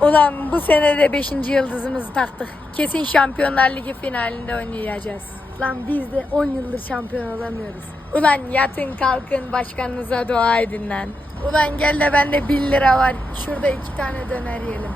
Ulan bu sene de 5. yıldızımızı taktık. Kesin Şampiyonlar Ligi finalinde oynayacağız. Lan biz de 10 yıldır şampiyon olamıyoruz. Ulan yatın kalkın başkanınıza dua edin lan. Ulan gel de bende 1 lira var. Şurada iki tane döner yiyelim.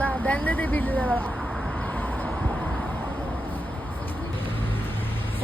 Lan bende de 1 lira var.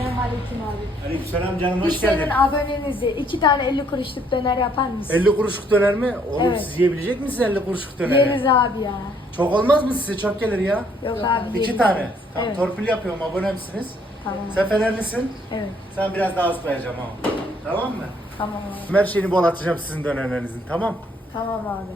Selamünaleyküm abi. Aleykümselam canım hoş senin geldin. abonenizi iki tane 50 kuruşluk döner yapar mısın? 50 kuruşluk döner mi? Oğlum Evet. siz yiyebilecek misiniz 50 kuruşluk döneri? Yeriz abi ya. Çok olmaz mı size? Çok gelir ya. Yok abi. İki yeriz. tane. Tamam Evet. torpil yapıyorum abone misiniz? Tamam. Sen Fenerlisin. Evet. Sen biraz daha az koyacağım ama. Tamam mı? Tamam abi. Her şeyini bol atacağım sizin dönerlerinizin tamam. Tamam abi.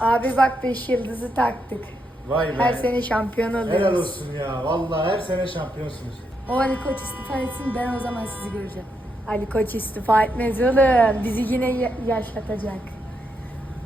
Abi bak 5 yıldızı taktık. Vay be. Her sene şampiyon oluyoruz. Helal olsun ya. Vallahi her sene şampiyonsunuz. O Ali Koç istifa etsin ben o zaman sizi göreceğim. Ali Koç istifa etmez oğlum. Bizi yine ya- yaşatacak.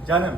Canım.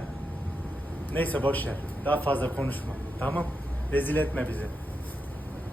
Neyse boş ver. Daha fazla konuşma. Tamam. Rezil etme bizi.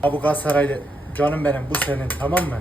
Abu Galatasaraylı canım benim bu senin tamam mı?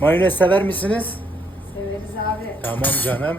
Mayonez sever misiniz? Severiz abi. Tamam canım.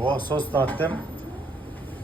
Oo sos da attım.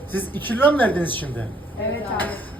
Siz 2 lira mı verdiniz şimdi? Evet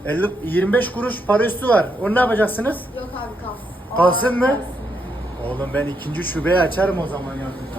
abi. 50, 25 kuruş para üstü var. Onu ne yapacaksınız? Yok abi kalsın. Kalsın mı? Oğlum ben ikinci şubeyi açarım o zaman yakında.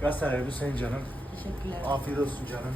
Galatasaray bu senin canım. Teşekkürler. Afiyet olsun canım.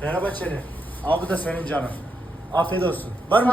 Fenerbahçeli. Abi bu da senin canım. Afiyet olsun. Var mı?